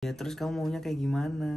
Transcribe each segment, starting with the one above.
Ya terus kamu maunya kayak gimana?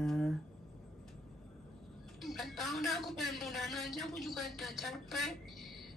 Gak tau dah aku pengen mudahan aja aku juga udah capek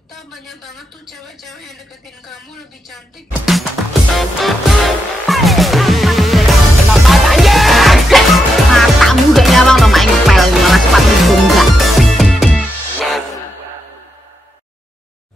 Tau banyak banget tuh cewek-cewek yang deketin kamu lebih cantik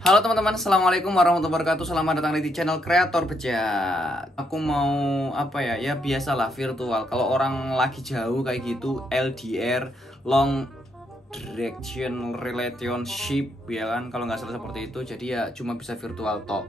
Halo teman-teman, Assalamualaikum warahmatullahi wabarakatuh. Selamat datang di channel Kreator Bejat Aku mau, apa ya, ya biasalah virtual. Kalau orang lagi jauh kayak gitu LDR, long direction relationship Ya kan, kalau nggak salah seperti itu Jadi ya cuma bisa virtual talk.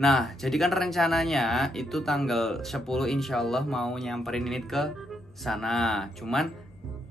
Nah, jadi kan rencananya itu tanggal 10 insya Allah mau nyamperin ini ke sana. Cuman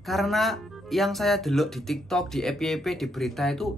karena yang saya delok di TikTok, di FYP, di berita itu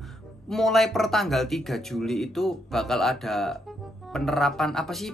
mulai per tanggal 3 Juli itu bakal ada penerapan apa sih?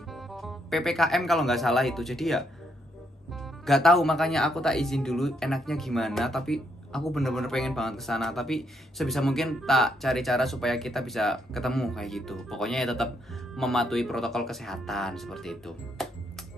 PPKM kalau nggak salah itu. Jadi ya nggak tahu makanya aku tak izin dulu enaknya gimana tapi aku bener-bener pengen banget ke sana. Tapi sebisa mungkin tak cari cara supaya kita bisa ketemu kayak gitu. Pokoknya ya tetap mematuhi protokol kesehatan seperti itu.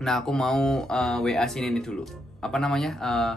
Nah aku mau eh, WA sini nih dulu. Apa namanya? Eh,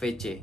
VC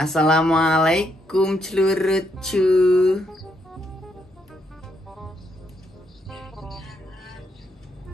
Assalamualaikum celurucu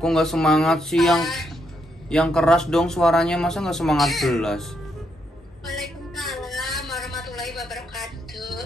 Kok nggak semangat sih yang yang keras dong suaranya? Masa nggak semangat jelas? Waalaikumsalam warahmatullahi wabarakatuh.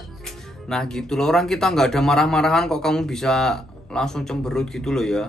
Nah gitu loh. Orang kita nggak ada marah-marahan kok kamu bisa langsung cemberut gitu loh ya.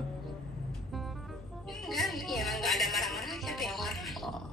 Enggak, ya enggak ada marah-marah siapa yang marah? Ah.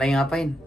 Lagi ngapain?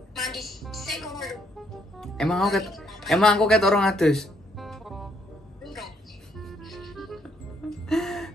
Emang aku ket emang aku kayak orang adus.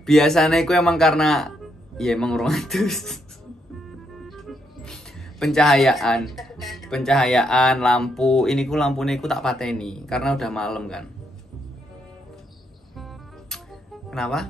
Biasanya itu emang karena ya emang orang adus. Pencahayaan. Pencahayaan lampu. Ini ku lampu ini ku tak pateni karena udah malam kan. Kenapa?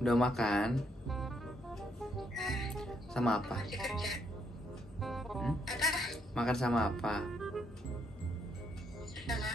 Udah makan? Sama apa? Hmm? Makan sama apa? Sama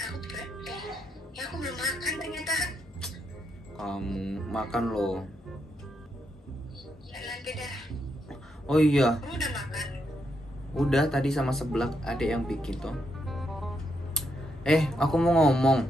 Aku juga Ya aku belum makan ternyata. Kamu makan loh. Nanti dah. Oh iya. Kamu udah makan? udah tadi sama seblak ada yang bikin tuh eh aku mau ngomong.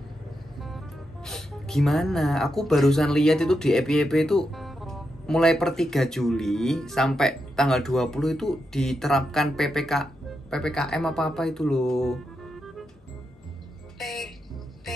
Gimana? Aku barusan lihat itu di FYP itu mulai per 3 Juli sampai tanggal 20 itu diterapkan PPK PPKM apa apa itu loh. P P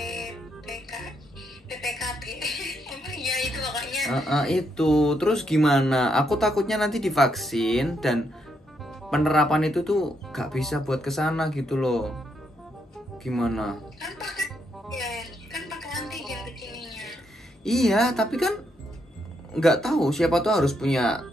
PK PPKB Emang ya itu pokoknya. Itu. Terus gimana? Aku takutnya nanti divaksin dan penerapan itu tuh gak bisa buat ke sana gitu loh. Gimana? Kan pakai ya, Kan pakai antigen ke sininya Iya, tapi kan nggak tahu siapa tuh harus punya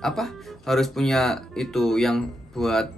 apa? Harus punya itu yang buat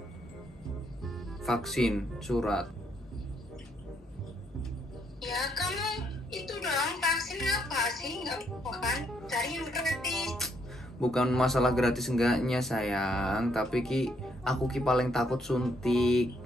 vaksin surat. Ya kamu itu dong vaksin apa sih nggak apa kan cari yang gratis Bukan masalah gratis enggaknya sayang, tapi ki aku ki paling takut suntik.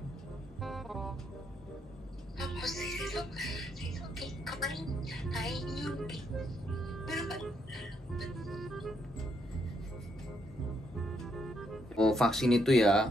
Oh, vaksin itu ya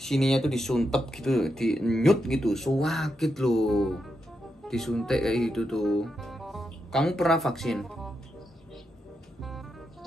sininya tuh disuntep gitu, dinyut gitu, suwakit loh. Disuntik kayak gitu tuh. Kamu pernah vaksin?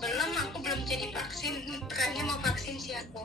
belum aku belum jadi vaksin kayaknya mau vaksin sih aku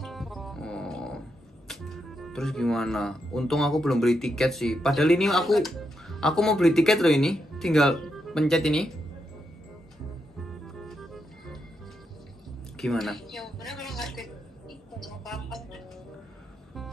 Oh. Terus gimana? Untung aku belum beli tiket sih. Padahal ini aku aku mau beli tiket loh ini. Tinggal pencet ini. Gimana? ya udah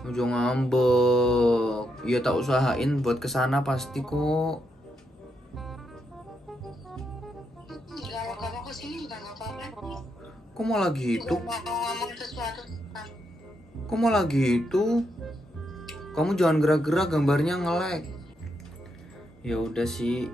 Ojo ngambek. Ya tak usahain buat ke sana pasti kok. kalau kamu ke sini juga nggak apa-apa Kok mau lagi itu? Kok mau lagi itu? Kamu jangan gerak-gerak gambarnya nge-lag. Ya udah sih,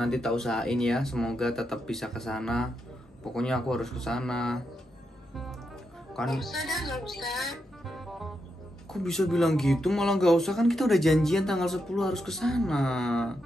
nanti tak usahain ya. Semoga tetap bisa ke sana. Pokoknya aku harus ke sana. Kan usah usah kok bisa bilang gitu? Malah nggak usah kan kita udah janjian tanggal 10 harus ke sana.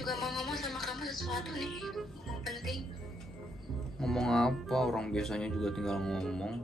juga mau ngomong sama kamu sesuatu nih yang penting Ngomong apa? Orang biasanya juga tinggal ngomong.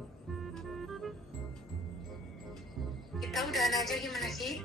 kita udahan aja gimana sih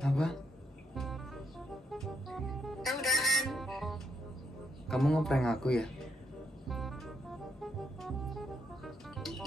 Apa? kita udahan Kamu ngeprank aku ya?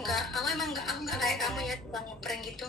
Enggak aku emang enggak aku enggak kayak kamu ya tukang ngeprank gitu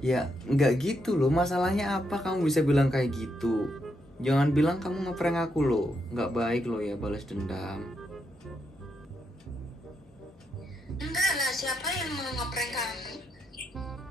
Ya, nggak gitu loh. Masalahnya apa kamu bisa bilang kayak gitu? Jangan bilang kamu ngeprank aku loh. Nggak baik loh ya balas dendam. enggak lah siapa yang mau ngeprank kamu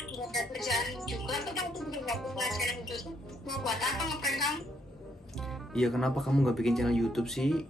nggak ada kerjaan juga tuh kamu juga nggak punya channel YouTube mau buat apa ngeprank kamu Iya, kenapa kamu nggak bikin channel YouTube sih?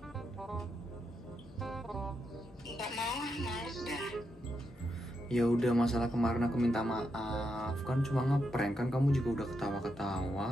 Nggak mau ah males dah Ya udah masalah kemarin aku minta maaf kan cuma ngeprank kan kamu juga udah ketawa-ketawa.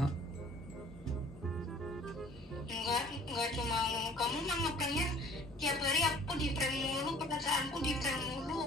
enggak enggak cuma kamu mah ngepranknya tiap hari aku di prank mulu perasaanku di prank mulu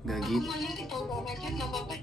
Nggak aku gitu, aja apa-apa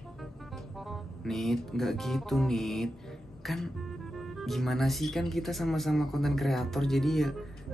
Nit. Nggak gitu, Nit. Kan gimana sih kan kita sama-sama konten kreator jadi ya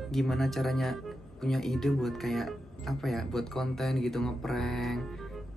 gimana caranya punya ide buat kayak apa ya buat konten gitu ngeprank.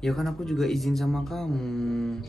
Ya kan aku juga izin sama kamu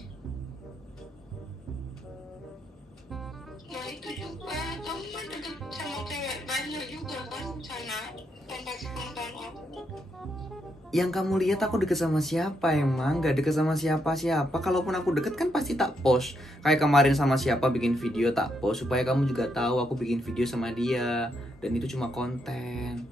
yang kamu lihat aku deket sama siapa emang? Nggak deket sama siapa siapa kalaupun aku deket kan pasti tak post. Kayak kemarin sama siapa bikin video tak post. Supaya kamu juga tahu aku bikin video sama dia. Dan itu cuma konten.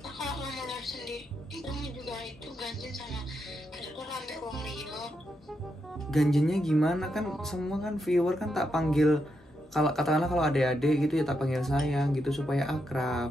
Nah, kalau sendiri, kamu juga itu sama sampai uang ganjennya gimana? Kan semua kan viewer kan tak panggil kalau katakanlah kalau adik-adik gitu ya tak panggil sayang gitu supaya akrab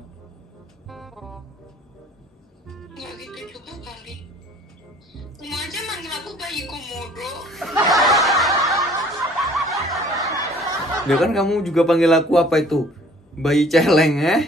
ya kan kamu juga panggil aku apa itu? Bayi celeng eh?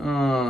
Eh.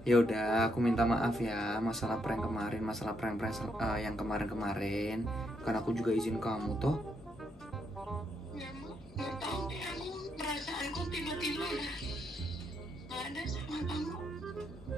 ya udah aku minta maaf ya masalah prank kemarin masalah prank prank yang kemarin-kemarin kan aku juga izin kamu toh.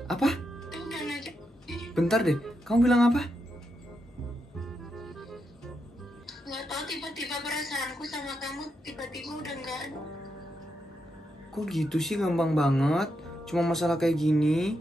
Apa? Bentar deh kamu bilang apa perasaanku sama kamu tiba-tiba udah nggak kok gitu sih gampang banget? Cuma masalah kayak gini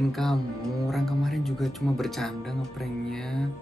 yang ngeduain kamu. Orang kemarin juga cuma bercanda ngepranknya.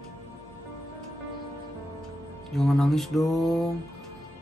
Jangan nangis dong.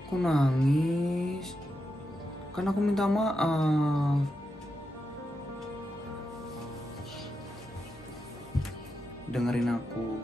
Kok nangis? Kan aku minta maaf. Dengerin aku.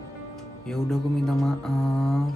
Ya udah aku minta maaf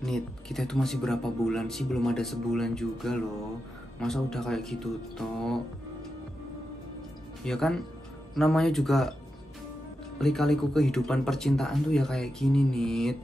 Nit, kita itu masih berapa bulan sih? Belum ada sebulan juga loh. Masa udah kayak gitu toh? Ya kan namanya juga lika-liku kehidupan percintaan tuh ya kayak gini Nit.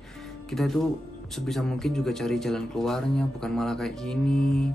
Kita itu sebisa mungkin juga cari jalan keluarnya, bukan malah kayak gini.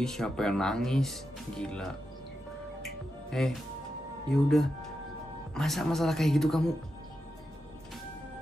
Ih, siapa yang nangis? Gila. Eh, yaudah. Masa masalah kayak gitu kamu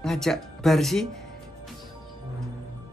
ngajak bar sih?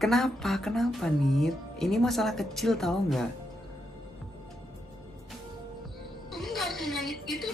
Kenapa? Kenapa nih? Ini masalah kecil tau nggak? Gitu.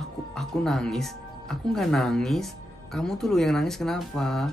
Aku. Aku aku nangis. Aku nggak nangis. Kamu tuh lo yang nangis kenapa?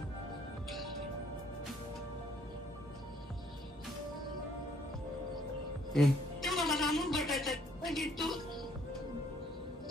Eh, itu mama kamu berkata begitu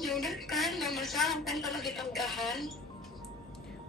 ya udah kan nggak masalah kan kalau kita udahan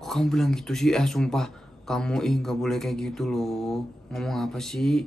kok kamu bilang gitu sih? Eh, sumpah. Kamu ih nggak boleh kayak gitu loh. Ngomong apa sih?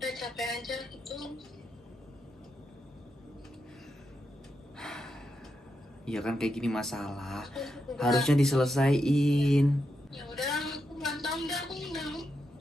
udah capek aja gitu Iya kan kayak gini masalah. Harusnya diselesaiin. ya udah aku nggak tahu udah aku udah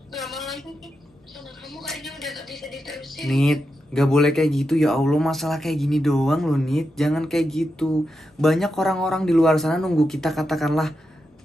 nggak mau lagi sama kamu kayaknya udah gak bisa diterusin. Nit, gak boleh kayak gitu. Ya Allah masalah kayak gini doang loh Nit. Jangan kayak gitu. Banyak orang-orang di luar sana nunggu kita katakanlah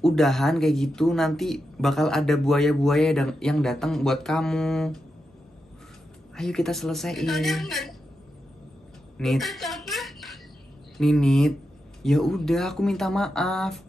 Udahan kayak gitu. Nanti bakal ada buaya-buaya dan- yang datang buat kamu. Ayo kita selesaiin Nit, nih Nit. Ya udah aku minta maaf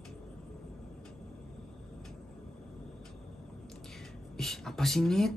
Ih apa sih Nit?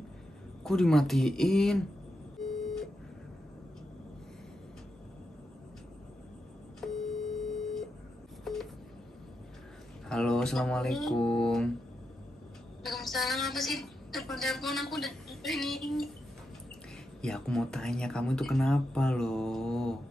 Kok dimatiin? Halo assalamualaikum. Waalaikumsalam apa sih? Telepon-telepon aku udah nih Ya aku mau tanya kamu itu kenapa loh?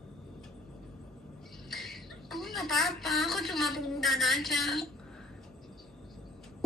Aku nggak apa-apa aku cuma pengen aja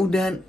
Udahan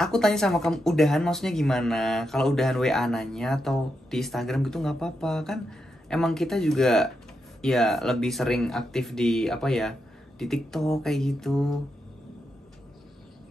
Aku tanya sama kamu Udahan maksudnya gimana? Kalau udahan WA nanya Atau di Instagram gitu nggak apa-apa. Kan emang kita juga Ya lebih sering aktif di Apa ya Di TikTok kayak gitu.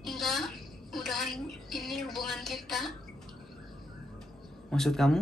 Enggak udahan ini hubungan kita. Maksud kamu?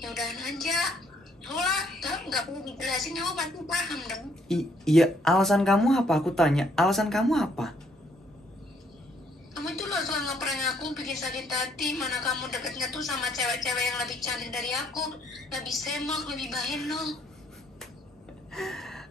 Ya udahan aja. Lah, nggak perlu dijelasin, kamu pasti paham dong. I- Iya alasan kamu apa? Aku tanya Alasan kamu apa suka ngeprank aku, bikin sakit hati. Mana kamu deketnya tuh sama cewek-cewek yang lebih cantik dari aku, lebih semok, lebih bahenol.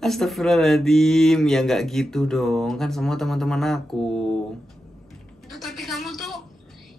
Astagfirullahaladzim Ya nggak gitu dong Kan semua teman-teman aku Nah, tapi kamu tuh,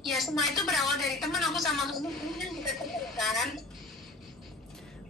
ya semua itu berawal dari teman aku sama kamu. Kan teman kan?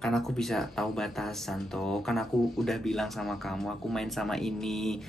kan aku bisa tahu batasan toh kan aku udah bilang sama kamu aku main sama ini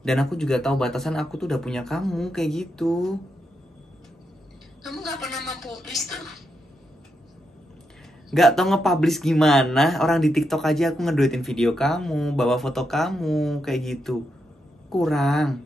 dan aku juga tahu batasan aku tuh udah punya kamu kayak gitu Kamu nggak pernah mempublis tuh. nggak tau nge-publish gimana orang di TikTok aja aku ngeduetin video kamu bawa foto kamu kayak gitu kurang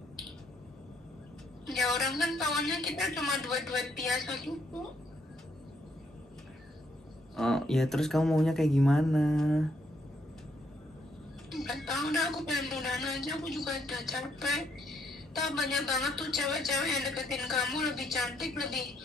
Ya orang kan tawannya kita cuma duet-duet biasa gitu. oh ya terus kamu maunya kayak gimana Nggak tahu dah, aku pengen udahan aja, aku juga udah capek. Tahu banyak banget tuh cewek-cewek yang deketin kamu lebih cantik, lebih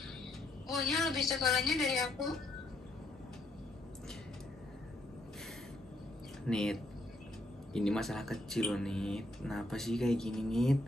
pokoknya lebih segalanya dari aku. Nit ini masalah kecil loh Nit. Kenapa sih kayak gini Nit?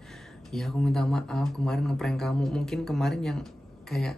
Ya aku minta maaf kemarin ngeprank kamu. Mungkin kemarin yang kayak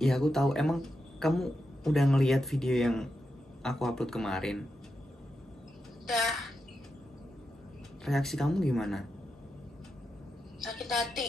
ya aku tahu. Emang kamu udah ngelihat video yang aku upload kemarin Udah reaksi kamu gimana sakit hati.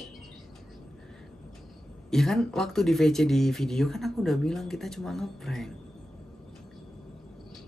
ya kan waktu di VC di video kan aku udah bilang kita cuma ngeprank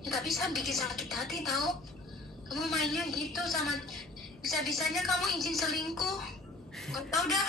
Ya, nggak bisa bikin sakit hati tahu. Kamu mainnya gitu sama bisa-bisanya kamu izin selingkuh. Nggak tahu dah.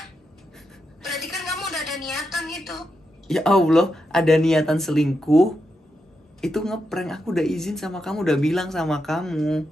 Berarti kan kamu udah ada niatan gitu. ya Allah ada niatan selingkuh itu ngeprank aku udah izin sama kamu udah bilang sama kamu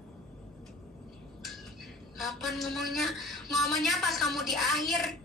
Kapan ngomongnya? Ngomongnya pas kamu di akhir.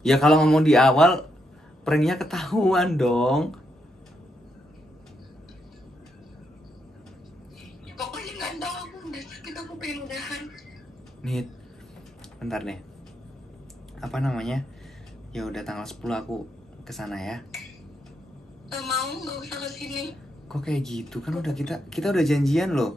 Ya kalau ngomong di awal pranknya ketahuan dong. Ya, pokoknya nggak tahu aku udah sakit aku pengen udahan. Nit, bentar deh. Apa namanya? Ya udah tanggal 10 aku ke sana ya. Gak mau nggak usah ke sini. Kok kayak gitu? Kan udah kita kita udah janjian loh.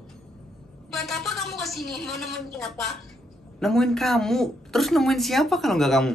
Buat apa kamu ke sini? Mau nemuin siapa? Nemuin kamu, terus nemuin siapa kalau nggak kamu?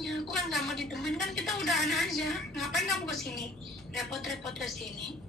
ya aku kan nggak mau ditemuin kan kita udah anak aja. Ngapain kamu ke sini repot-repot ke sini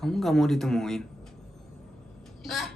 kamu gak mau ditemuin? Enggak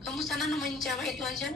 kamu sana nemuin cewek itu aja.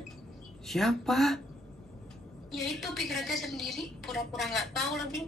Siapa? Ya itu pikirannya sendiri. Pura-pura nggak tahu lagi.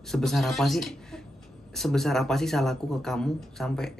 Sebesar apa sih? Sebesar apa sih salahku ke kamu sampai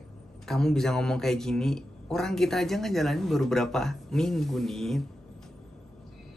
kamu bisa ngomong kayak gini? Orang kita aja ngejalanin baru berapa minggu nih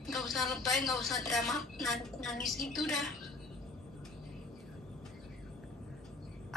nggak usah lebay nggak usah drama nangis, nangis gitu dah.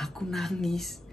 Aku nangis.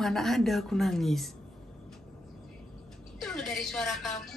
Mana ada aku nangis? Itu loh dari suara kamu.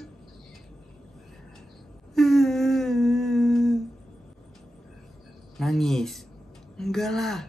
Nangis? Enggak lah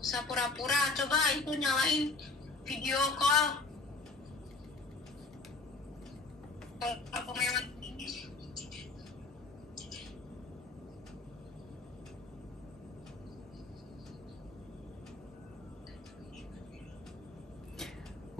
usah pura-pura coba itu nyalain video call. Aku memang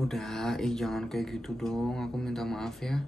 udah eh jangan kayak gitu dong. Aku minta maaf ya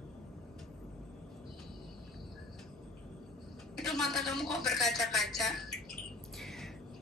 itu mata kamu kok berkaca-kaca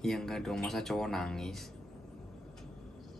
ya enggak dong. Masa cowok nangis?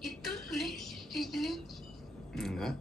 Itu nih di sini enggak.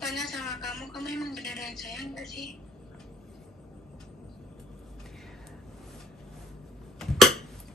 Tanya sama kamu kamu emang beneran sayang gak sih?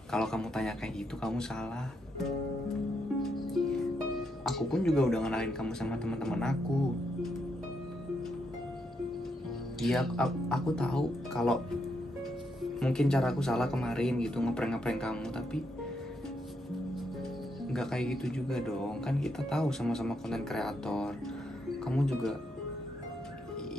Kalau kamu tanya kayak gitu kamu salah. Aku pun juga udah ngenalin kamu sama teman-teman aku aku, aku, aku tahu kalau mungkin cara aku salah kemarin gitu ngeprank ngeprank kamu tapi nggak kayak gitu juga dong. Kan kita tahu sama-sama konten kreator. Kamu juga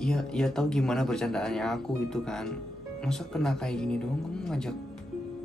ya ya tahu gimana bercandaannya aku gitu kan. Masa kena kayak gini dong? Kamu ngajak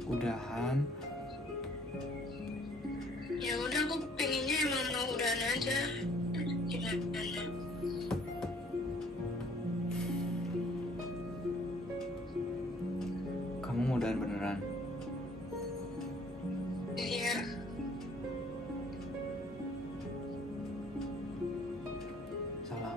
udahan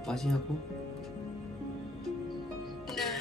apa sih aku? Ya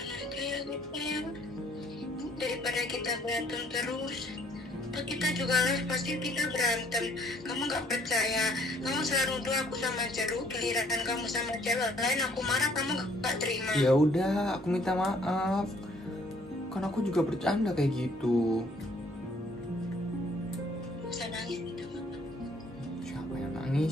ya daripada kita berantem terus kita juga les pasti kita berantem. Kamu nggak percaya kamu selalu nuduh aku sama jeruk giliran kamu sama cewek lain aku marah kamu nggak terima. Ya udah aku minta maaf. Kan aku juga bercanda kayak gitu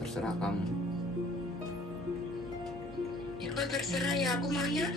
terserah kamu. Ya terserah ya aku maunya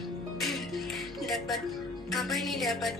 dapat apa ini dapat?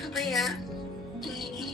Apa ya? Ini.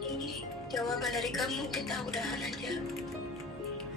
Ini jawaban dari kamu kita udahan aja.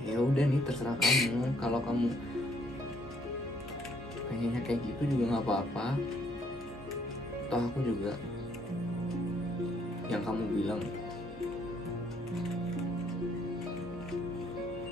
Ya udah nih terserah kamu. Kalau kamu pengennya kayak gitu juga nggak apa-apa toh aku juga yang kamu bilang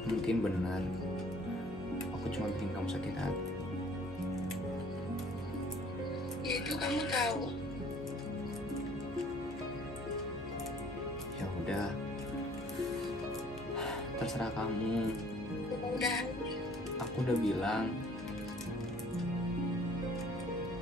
mungkin benar aku cuma bikin kamu sakit hati. Ya itu kamu tahu. Ya udah terserah kamu. Udah. Aku udah bilang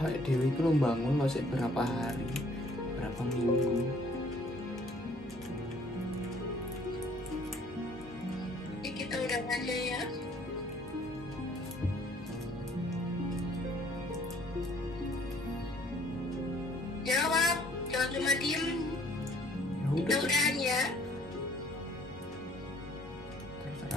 awet dewi itu lo bangun lo sih berapa hari? Berapa minggu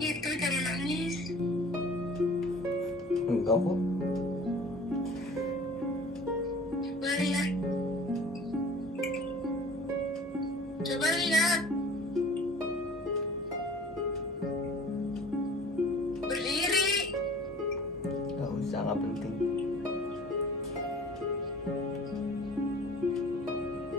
gitu jangan nangis. Enggak kok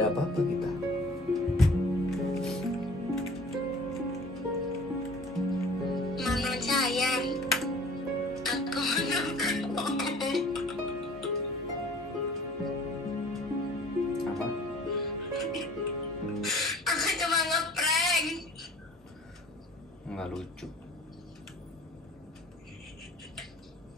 ada apa-apa kita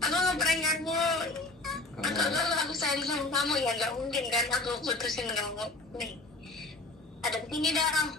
aku ngeprank kamu. Aku kalau aku sayang sama kamu. Ya nggak mungkin kan aku putusin kamu. Nih ada di sini dong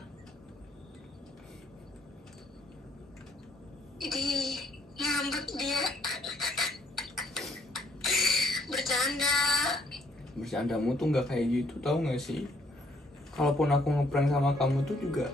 ini ngambek dia. Bercanda. Bercandamu tuh nggak kayak gitu tahu nggak sih? Kalaupun aku ngeprank sama kamu tuh juga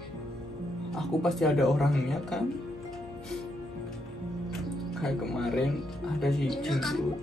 aku pasti ada orangnya kan kayak kemarin ada si jemput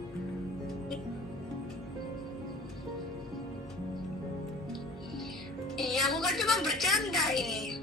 iya aku kan cuma bercanda ini.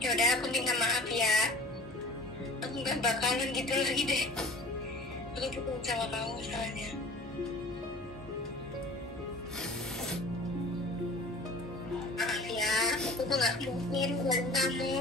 Yaudah aku minta maaf ya. Aku nggak bakalan gitu lagi deh. Aku ketemu sama kamu soalnya aku nggak mungkin dengan kamu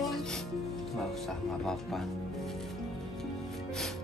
nggak usah nggak apa-apa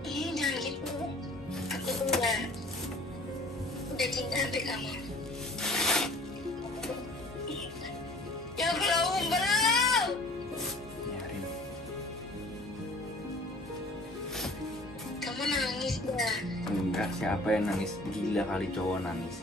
Ih, jangan gitu. Aku tuh udah udah cinta sampai kamu. Ya belum, belum. biarin Kamu nangis ya. enggak siapa yang nangis gila kali cowok nangis